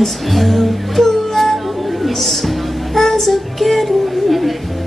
as helpless as a kitten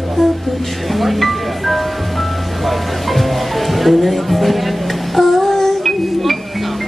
up a tree. When I think I'm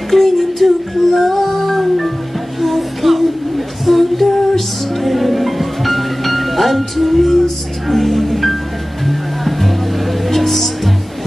clinging too long, I can't understand. I'm too misty, just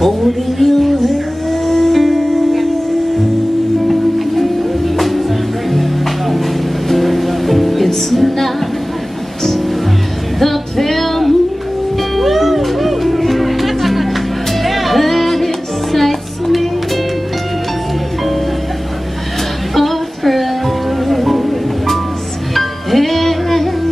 holding you.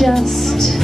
just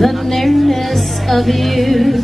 the nearness of you.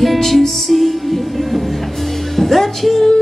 Can't you see that you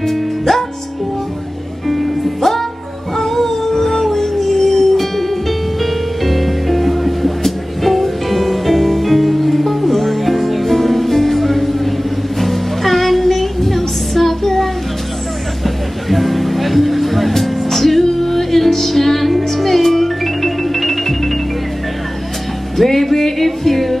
Baby, if you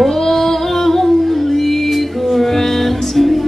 only grant me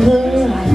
the right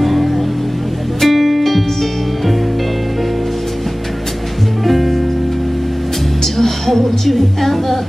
to hold you ever,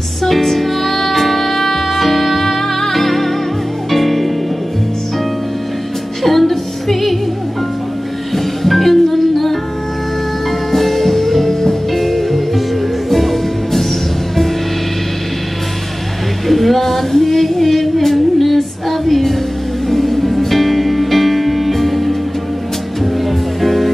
so tight.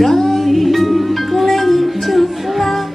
going, clinging to love.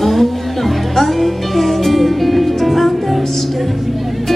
Oh, no, I can't understand.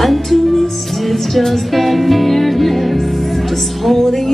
And to me, is just that nearness, just holding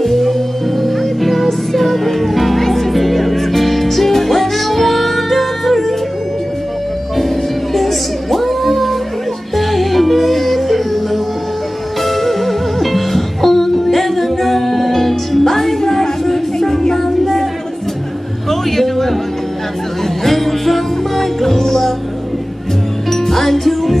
And from